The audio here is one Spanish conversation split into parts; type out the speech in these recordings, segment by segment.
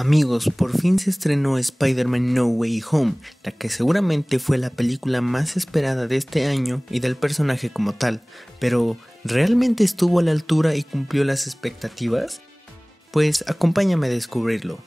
Amigos, por fin se estrenó Spider-Man No Way Home, la que seguramente fue la película más esperada de este año y del personaje como tal, pero ¿realmente estuvo a la altura y cumplió las expectativas? Pues acompáñame a descubrirlo.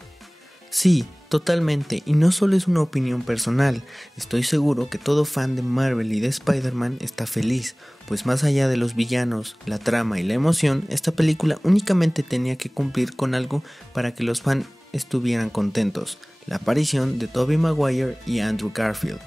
Sí, totalmente, y no solo es una opinión personal, estoy seguro que todo fan de Marvel y de Spider-Man está feliz, pues más allá de los villanos, la trama y la emoción, esta película únicamente tenía que cumplir con algo para que los fans estuvieran contentos, la aparición de Tobey Maguire y Andrew Garfield.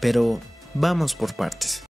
Pero vamos por partes.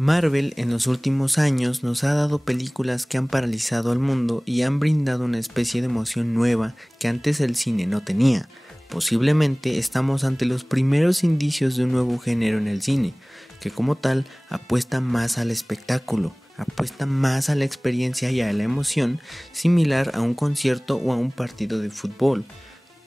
Marvel en los últimos años nos ha dado películas que han paralizado al mundo y han brindado una especie de emoción nueva que antes el cine no tenía. Posiblemente estamos ante los primeros indicios de un nuevo género en el cine, que como tal apuesta más al espectáculo, apuesta más a la experiencia y a la emoción similar a un concierto o a un partido de fútbol,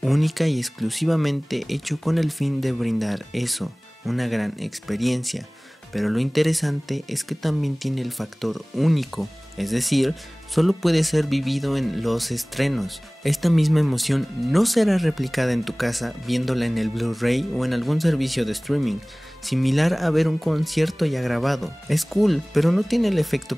única y exclusivamente hecho con el fin de brindar eso, una gran experiencia. Pero lo interesante es que también tiene el factor único, es decir, solo puede ser vivido en los estrenos. Esta misma emoción no será replicada en tu casa viéndola en el Blu-ray o en algún servicio de streaming, similar a ver un concierto ya grabado. Es cool, pero no tiene el efecto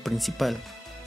principal.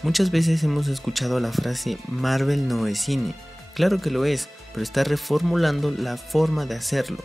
Muchas veces hemos escuchado la frase Marvel no es cine. Claro que lo es, pero está reformulando la forma de hacerlo.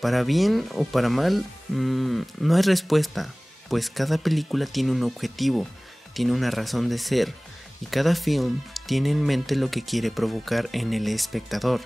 Para bien o para mal, mm, no hay respuesta, pues cada película tiene un objetivo, tiene una razón de ser, y cada film tiene en mente lo que quiere provocar en el espectador.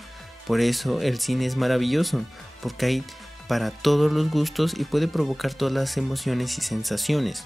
Por eso el cine es maravilloso, porque hay para todos los gustos y puede provocar todas las emociones y sensaciones.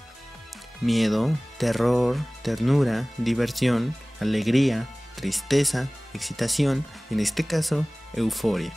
Miedo, terror, ternura, diversión, alegría, tristeza, excitación, en este caso, euforia.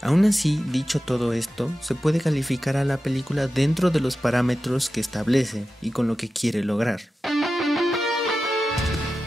Aún así, dicho todo esto, se puede calificar a la película dentro de los parámetros que establece y con lo que quiere lograr.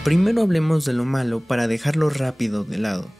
Primero hablemos de lo malo para dejarlo rápido de lado.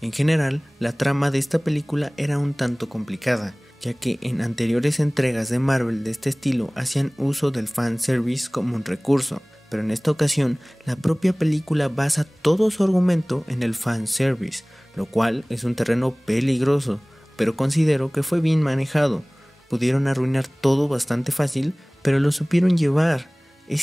En general, la trama de esta película era un tanto complicada, ya que en anteriores entregas de Marvel de este estilo hacían uso del fanservice como un recurso, pero en esta ocasión la propia película basa todo su argumento en el fanservice, lo cual es un terreno peligroso, pero considero que fue bien manejado. Pudieron arruinar todo bastante fácil, pero lo supieron llevar, es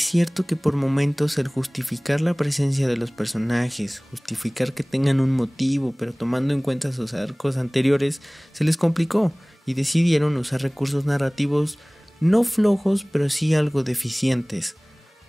cierto que por momentos el justificar la presencia de los personajes, justificar que tengan un motivo, pero tomando en cuenta sus arcos anteriores, se les complicó y decidieron usar recursos narrativos no flojos, pero sí algo deficientes.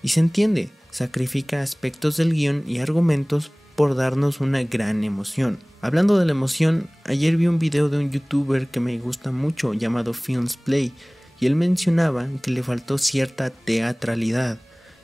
Y se entiende, sacrifica aspectos del guion y argumentos por darnos una gran emoción. Hablando de la emoción, ayer vi un video de un youtuber que me gusta mucho llamado Films Play, y él mencionaba que le faltó cierta teatralidad.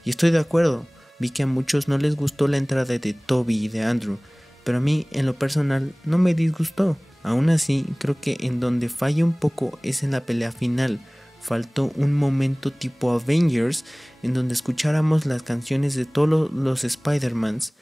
Y estoy de acuerdo, vi que a muchos no les gustó la entrada de Toby y de Andrew, pero a mí en lo personal no me disgustó. Aún así, creo que en donde falla un poco es en la pelea final. Faltó un momento tipo Avengers en donde escucháramos las canciones de todos los Spider-Mans.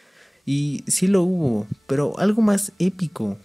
Y sí lo hubo, pero algo más épico,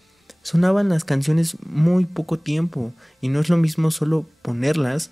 sonaban las canciones muy poco tiempo y no es lo mismo solo ponerlas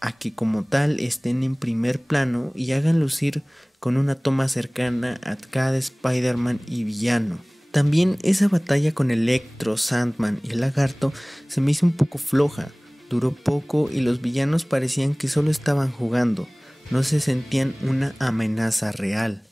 a que como tal estén en primer plano y hagan lucir con una toma cercana a cada Spider-Man y villano. También esa batalla con Electro, Sandman y el lagarto se me hizo un poco floja, duró poco y los villanos parecían que solo estaban jugando, no se sentían una amenaza real.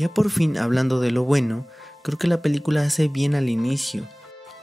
Ya por fin hablando de lo bueno, creo que la película hace bien al inicio,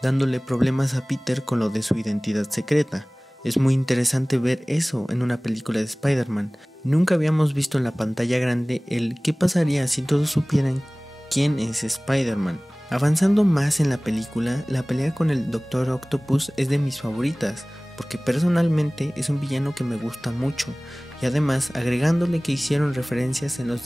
dándole problemas a Peter con lo de su identidad secreta. Es muy interesante ver eso en una película de Spider-Man. Nunca habíamos visto en la pantalla grande el qué pasaría si todos supieran quién es Spider-Man. Avanzando más en la película, la pelea con el Doctor Octopus es de mis favoritas, porque personalmente es un villano que me gusta mucho, y además agregándole que hicieron referencias en los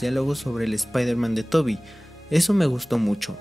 diálogos sobre el Spider-Man de Toby, eso me gustó mucho.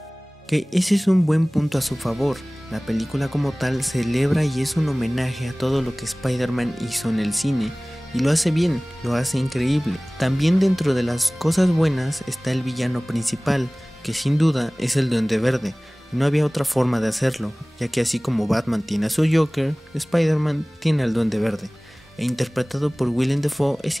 Que ese es un buen punto a su favor, la película como tal celebra y es un homenaje a todo lo que Spider-Man hizo en el cine, y lo hace bien, lo hace increíble. También dentro de las cosas buenas está el villano principal, que sin duda es el Duende Verde, no había otra forma de hacerlo, ya que así como Batman tiene a su Joker, Spider-Man tiene al Duende Verde. E interpretado por Willem Dafoe es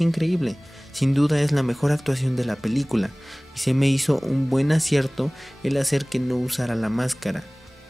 increíble. Sin duda es la mejor actuación de la película y se me hizo un buen acierto el hacer que no usara la máscara.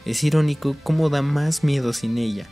Es irónico cómo da más miedo sin ella.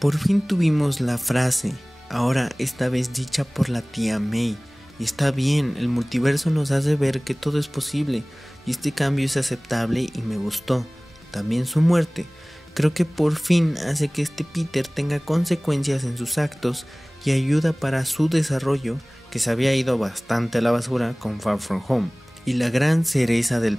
Por fin tuvimos la frase, ahora esta vez dicha por la tía May. Y está bien, el multiverso nos hace ver que todo es posible y este cambio es aceptable y me gustó. También su muerte. Creo que por fin hace que este Peter tenga consecuencias en sus actos y ayuda para su desarrollo que se había ido bastante a la basura con Far From Home. Y la gran cereza del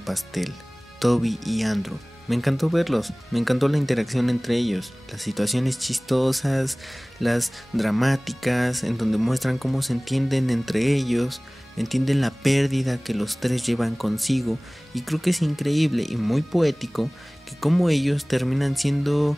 pastel, Toby y Andrew. Me encantó verlos, me encantó la interacción entre ellos, las situaciones chistosas, las dramáticas, en donde muestran cómo se entienden entre ellos, entienden la pérdida que los tres llevan consigo y creo que es increíble y muy poético que como ellos terminan siendo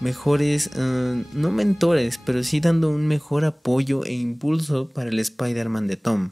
mejores, uh, no mentores, pero sí dando un mejor apoyo e impulso para el Spider-Man de Tom.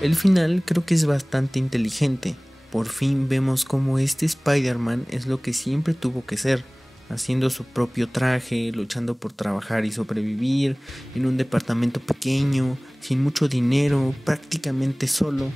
El final creo que es bastante inteligente. Por fin vemos cómo este Spider-Man es lo que siempre tuvo que ser, haciendo su propio traje, luchando por trabajar y sobrevivir, en un departamento pequeño, sin mucho dinero, prácticamente solo,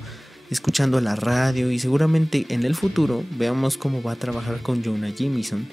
escuchando la radio y seguramente en el futuro veamos cómo va a trabajar con Jonah Jameson.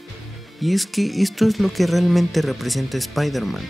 Y es que esto es lo que realmente representa Spider-Man,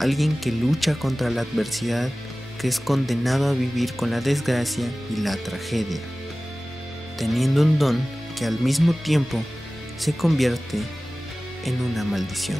alguien que lucha contra la adversidad, es condenado a vivir con la desgracia y la tragedia, teniendo un don que al mismo tiempo se convierte en una maldición.